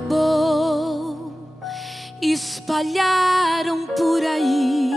Acabou, espalharam por aí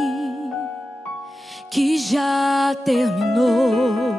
que já terminou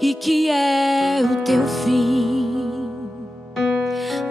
e que é o teu fim,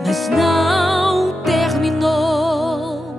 mas não terminou.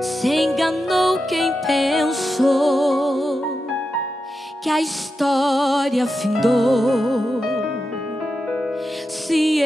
Se enganou quem pensou que a história findou se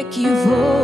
equivocou.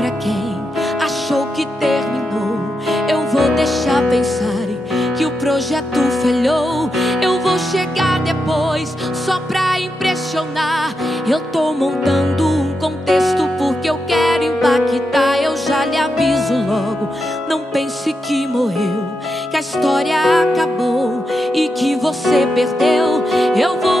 Projeto falhou. Eu vou chegar depois só pra impressionar. Eu tô montando um contexto porque eu quero impactar. Eu já lhe aviso logo. Não pense que morreu, que a história acabou e que você perdeu. Eu vou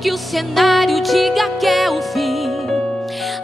que o cenário diga que é o fim,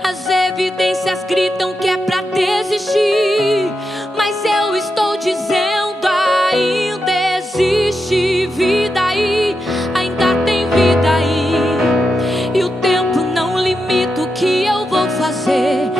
as evidências gritam que é pra desistir. Mas eu estou dizendo ainda existe vida aí, ainda tem vida aí. E o tempo não limita o que eu vou fazer.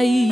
Aí.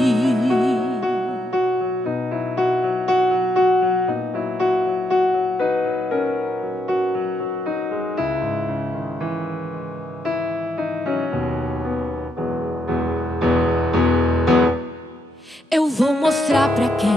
Eu vou mostrar pra quem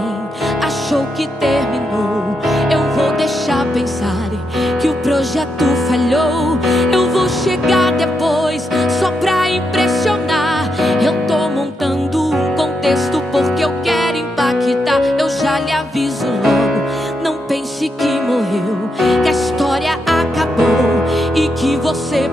achou que terminou.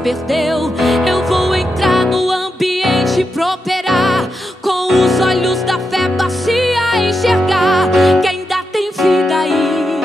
Perdeu. Eu vou entrar no ambiente pra operar com os olhos da fé bacia enxergar que ainda tem vida aí.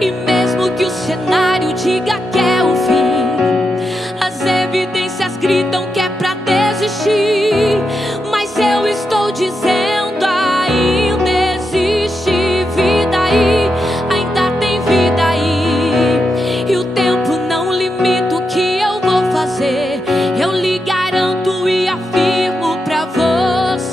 E mesmo que o cenário diga que é o fim, as evidências gritam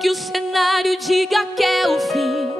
que o cenário diga que é o fim,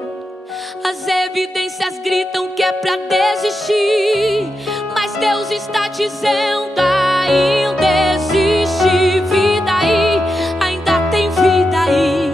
as evidências gritam que é pra desistir. Mas Deus está dizendo: ainda existe vida aí, ainda tem vida aí.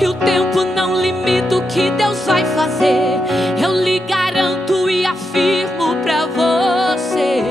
E o tempo não limita o que Deus vai fazer. Eu lhe garanto e afirmo pra você: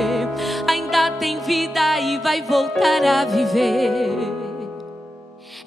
ainda tem vida e vai voltar a viver.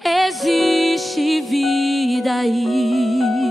Existe vida aí.